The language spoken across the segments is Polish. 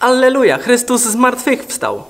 Alleluja, Chrystus z martwych wstał.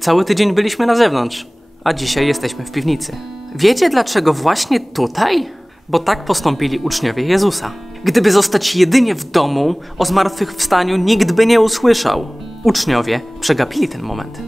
Cały tydzień byliśmy na zewnątrz, a dzisiaj jesteśmy w piwnicy. Wiecie dlaczego właśnie tutaj? Bo tak postąpili uczniowie Jezusa. Gdyby zostać jedynie w domu, o zmartwychwstaniu nikt by nie usłyszał. Uczniowie przegapili ten moment.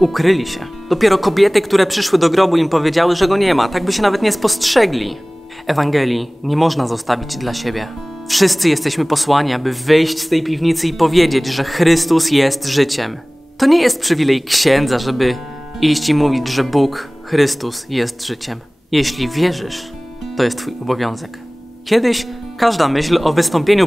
Ukryli się. Dopiero kobiety, które przyszły do grobu, im powiedziały, że go nie ma, tak by się nawet nie spostrzegli. Ewangelii nie można zostawić dla siebie. Wszyscy jesteśmy posłani, aby wyjść z tej piwnicy i powiedzieć, że Chrystus jest życiem. To nie jest przywilej księdza, żeby iść i mówić, że Bóg, Chrystus jest życiem. Jeśli wierzysz, to jest Twój obowiązek. Kiedyś każda myśl o wystąpieniu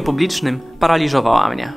publicznym paraliżowała mnie.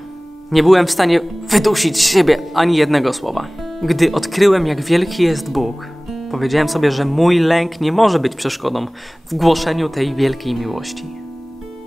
Nie byłem w stanie wydusić z siebie ani jednego słowa. Gdy odkryłem, jak wielki jest Bóg, powiedziałem sobie, że mój lęk nie może być przeszkodą w głoszeniu tej wielkiej miłości.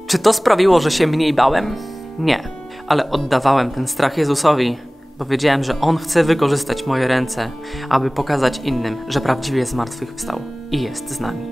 Czy to sprawiło, że się mniej bałem? Nie, ale oddawałem ten strach Jezusowi, bo wiedziałem, że On chce wykorzystać moje ręce, aby pokazać innym, że prawdziwie zmartwychwstał i jest z nami.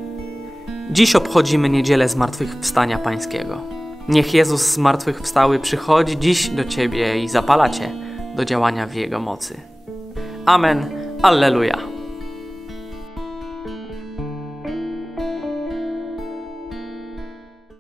Dziś obchodzimy niedzielę zmartwychwstania Pańskiego. Niech Jezus zmartwychwstały przychodzi dziś do Ciebie i zapala Cię do działania w Jego mocy. Amen. Alleluja.